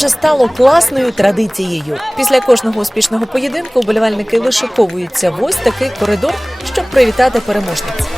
Вже стало класною традицією. Після кожного успішного поєдинку вболівальники вишиковуються в ось такий коридор, щоб привітати переможниць.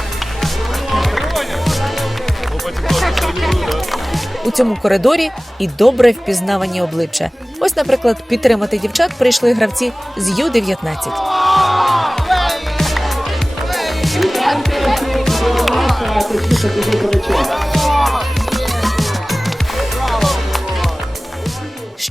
У цьому коридорі і добре впізнавані обличчя. Ось, наприклад, підтримати дівчат прийшли гравці з Ю-19.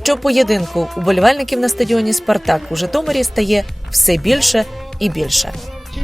Щопоєдинку уболівальників на стадіоні Спартак у Житомирі стає все більше і більше.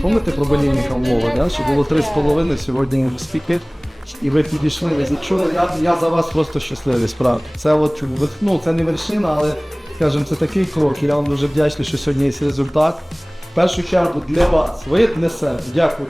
Помните про болівника мова, да? що було три з половиною сьогодні спіки, і ви підійшли, ви зачули. Я, я за вас просто щасливий, справді. Це от ну, це не вершина, але скажімо, це такий крок. Я вам дуже вдячний, що сьогодні є результат. В першу чергу для вас. Ви несете. Дякую.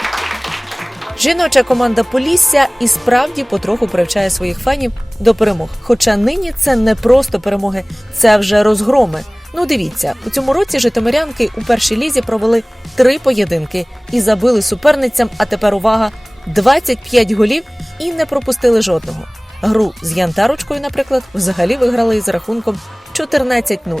Жіноча команда Полісся і справді потроху привчає своїх фанів до перемог. Хоча нині це не просто перемоги, це вже розгроми. Ну дивіться, у цьому році житомирянки у першій лізі провели три поєдинки і забили суперницям. А тепер увага 25 голів і не пропустили жодного. Гру з Янтарочкою, наприклад, взагалі виграли із рахунком 14-0.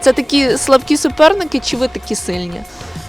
Це такі слабкі суперники, чи ви такі сильні?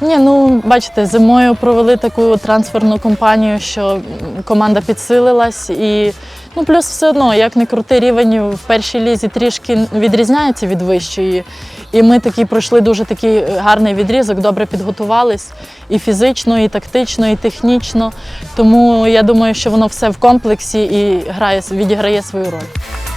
Ні, ну бачите, зимою провели таку трансферну кампанію, що команда підсилилась, і ну плюс все одно, як не крути рівень в першій лізі трішки відрізняється від вищої. І ми такі пройшли дуже такий гарний відрізок, добре підготувались і фізично, і тактично, і технічно. Тому я думаю, що воно все в комплексі і грає відіграє свою роль.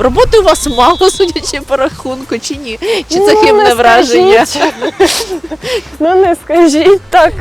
Роботи у вас мало, судячи по рахунку, чи ні? Чи це Ну, хибне не враження? ну не скажіть так.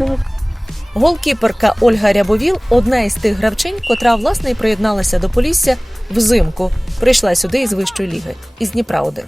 Голкіперка Ольга Рябовіл одна із тих гравчинь, котра власне і приєдналася до Полісся взимку. Прийшла сюди із вищої ліги із Дніпра 1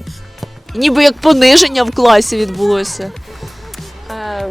Ніби як пониження в класі відбулося. Е,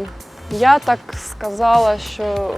Я так сказала, що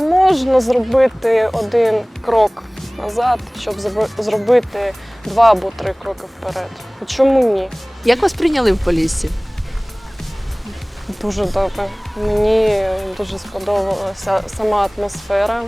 можна зробити один крок назад, щоб зробити два або три кроки вперед. Чому ні? Як вас прийняли в Поліссі? Дуже добре. Мені дуже сподобалася сама атмосфера.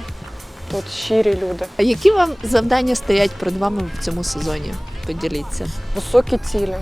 Тут щирі люди. А які вам завдання стоять перед вами в цьому сезоні? Поділіться. Високі цілі.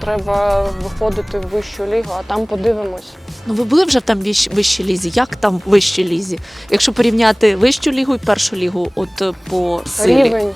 Треба виходити в вищу лігу, а там подивимось. Ну ви були вже там в вищ- вищій лізі. Як там вищій лізі? Якщо порівняти вищу лігу і першу лігу, от е, по силі. Рівень.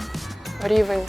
Рівень.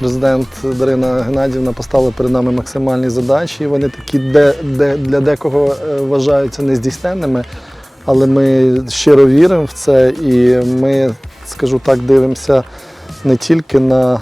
Президент Дарина Геннадівна поставила перед нами максимальні задачі. Вони такі де, де, для декого е, вважаються нездійсненними, але ми щиро віримо в це і ми, скажу так, дивимося не тільки на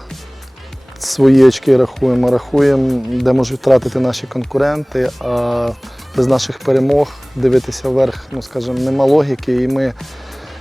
свої очки рахуємо, рахуємо, де можуть втратити наші конкуренти, а без наших перемог дивитися вверх, ну скажімо, нема логіки. І ми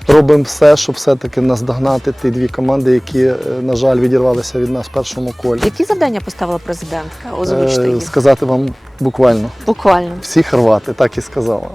робимо все, щоб все-таки наздогнати ті дві команди, які, е, на жаль, відірвалися від нас в першому колі. Які завдання поставила президентка? Озвучте Е, їх. Сказати вам буквально. Буквально. Всі хорвати, так і сказала.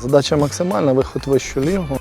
Задача максимальна, виход в вищу лігу.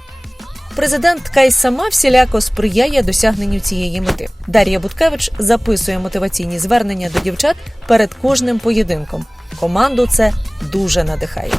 Президентка й сама всіляко сприяє досягненню цієї мети. Дар'я Буткевич записує мотиваційні звернення до дівчат перед кожним поєдинком. Команду це дуже надихає.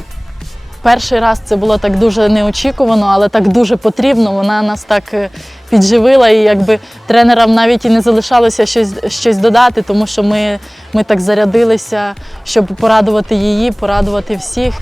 Перший раз це було так дуже неочікувано, але так дуже потрібно. Вона нас так е, підживила, і якби тренерам навіть і не залишалося щось, щось додати, тому що ми, ми так зарядилися, щоб порадувати її, порадувати всіх.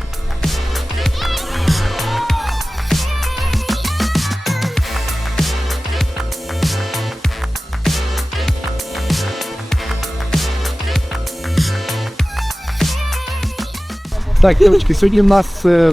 Так, девочки, сьогодні в нас е,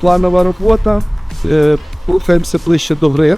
планова робота. Е, Рухаємося ближче до гри.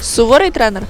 Суворий тренер.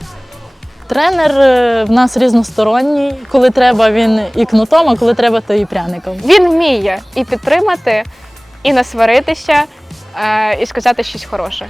Тренер е, в нас різносторонній. Коли треба, він і кнутом, а коли треба, то і пряником. Він вміє і підтримати, і насваритися, е, і сказати щось хороше.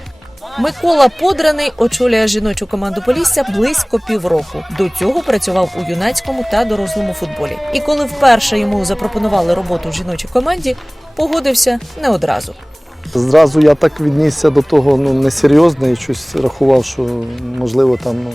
Микола Подраний очолює жіночу команду Полісся близько півроку. До цього працював у юнацькому та дорослому футболі. І коли вперше йому запропонували роботу в жіночій команді, погодився не одразу. Зразу я так віднісся до того ну, несерйозно і щось рахував, що можливо там ну,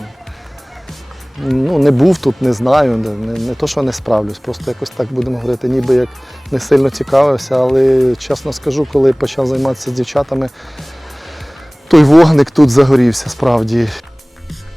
ну, не був тут, не знаю. Не, не, не то, що не справлюсь, просто якось так будемо говорити, ніби як не сильно цікавився, але чесно скажу, коли почав займатися з дівчатами, той вогник тут загорівся справді.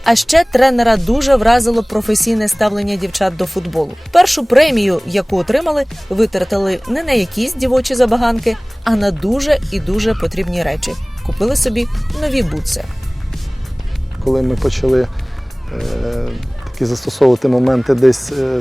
А ще тренера дуже вразило професійне ставлення дівчат до футболу. Першу премію, яку отримали, витратили не на якісь дівочі забаганки, а на дуже і дуже потрібні речі. Купили собі нові бутси. коли ми почали такі застосовувати моменти десь е,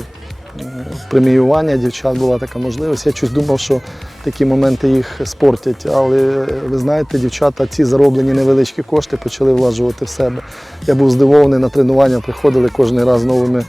преміювання дівчат, була така можливість. Я щось думав, що такі моменти їх спортять. Але е, ви знаєте, дівчата ці зароблені невеличкі кошти почали влажувати в себе. Я був здивований на тренування, приходили кожен раз новими.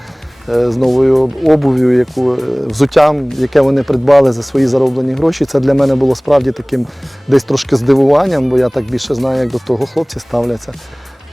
е, З новою обув'ю, яку взуттям, яке вони придбали за свої зароблені гроші. Це для мене було справді таким десь трошки здивуванням, бо я так більше знаю, як до того хлопці ставляться.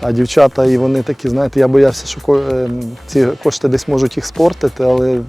А дівчата, і вони такі, знаєте, я боявся, що ем, ці кошти десь можуть їх спортити, але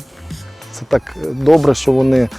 це так добре, що вони,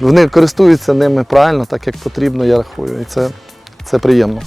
вони користуються ними правильно, так як потрібно, я рахую. І це, це приємно.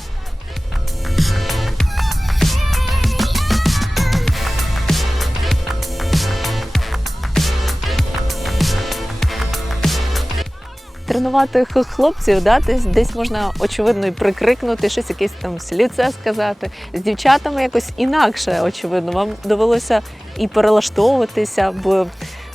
Тренувати хлопців, да, десь, десь можна очевидно і прикрикнути, щось якесь там сліце сказати. З дівчатами якось інакше, очевидно. Вам довелося і перелаштовуватися, бо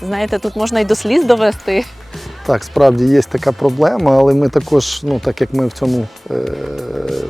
знаєте, тут можна і до сліз довести. Так, справді є така проблема, але ми також, ну так як ми в цьому е,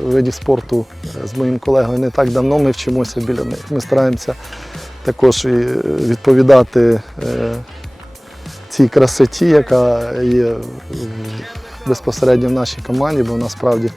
виді спорту е, з моїм колегою не так давно, ми вчимося біля них. Ми стараємося також е, відповідати е, цій красоті, яка є безпосередньо в нашій команді, бо насправді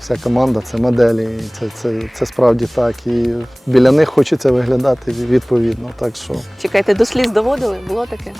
вся команда це моделі, і це, це, це справді так. І біля них хочеться виглядати відповідно. Так що Чекайте, до сліз доводили? Було таке?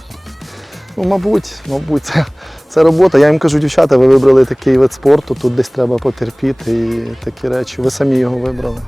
Ну, мабуть, мабуть, це, це робота. Я їм кажу, дівчата, ви вибрали такий вид спорту, тут десь треба потерпіти і такі речі. Ви самі його вибрали.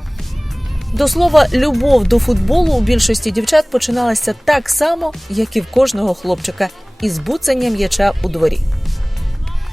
До слова, любов до футболу у більшості дівчат починалася так само, як і в кожного хлопчика, із буцання м'яча у дворі.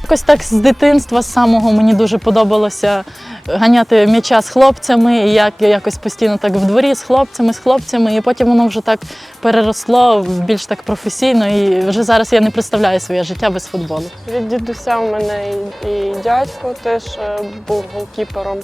Якось так з дитинства з самого мені дуже подобалося ганяти м'яча з хлопцями, і як якось постійно так в дворі з хлопцями, з хлопцями, і потім воно вже так переросло в більш так професійно. І вже зараз я не представляю своє життя без футболу. Від дідуся в мене і, і дядько теж е, був голкіпером.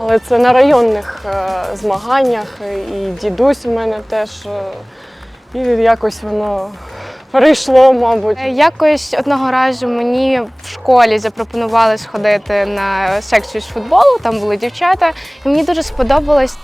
Але це на районних е, змаганнях, і дідусь у мене теж. е, І якось воно перейшло, мабуть. Е, Якось одного разу мені в школі запропонували сходити на секцію з футболу, там були дівчата, і мені дуже сподобалось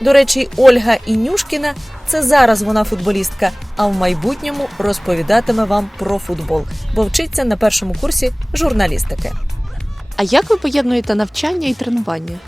До речі, Ольга Інюшкіна це зараз вона футболістка, а в майбутньому розповідатиме вам про футбол, бо вчиться на першому курсі журналістики. А як ви поєднуєте навчання і тренування?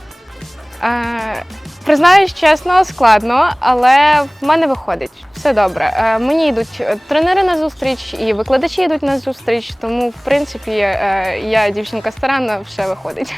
Признаюсь чесно, складно, але в мене виходить. Все добре. Е, Мені йдуть е, тренери на зустріч і викладачі йдуть на зустріч, тому в принципі е, я дівчинка старанна, все виходить.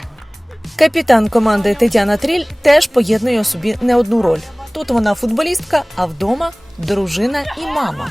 Капітан команди Тетяна Тріль теж поєднує у собі не одну роль. Тут вона футболістка, а вдома дружина і мама.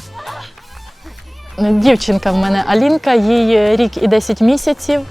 Дівчинка в мене Алінка, їй рік і 10 місяців.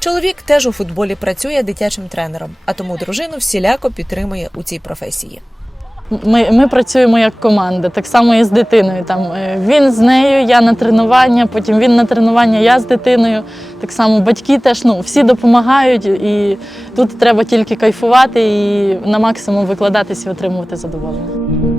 Чоловік теж у футболі працює дитячим тренером, а тому дружину всіляко підтримує у цій професії. Ми, ми працюємо як команда, так само і з дитиною. Там е, він з нею, я на тренування, потім він на тренування, я з дитиною. Так само батьки теж ну, всі допомагають, і тут треба тільки кайфувати і на максимум викладатися і отримувати задоволення.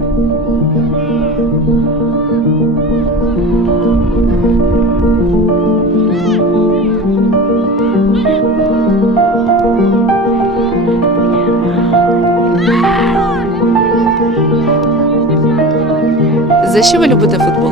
За що ви любите футбол?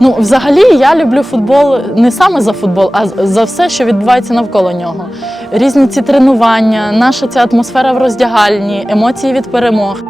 Ну, взагалі, я люблю футбол не саме за футбол, а за все, що відбувається навколо нього. різні ці тренування, наша ця атмосфера в роздягальні, емоції від перемог.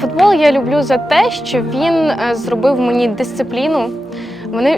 Футбол я люблю за те, що він е, зробив мені дисципліну.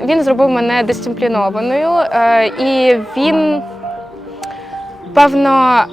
Він зробив мене дисциплінованою, е, і він, певно,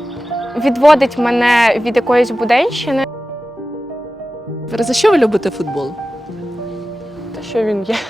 відводить мене від якоїсь буденщини. За що ви любите футбол? Те, що він є.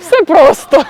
Все просто.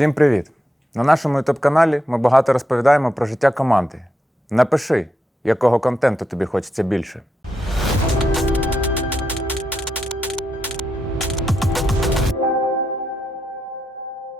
Всім привіт! На нашому youtube каналі ми багато розповідаємо про життя команди. Напиши, якого контенту тобі хочеться більше.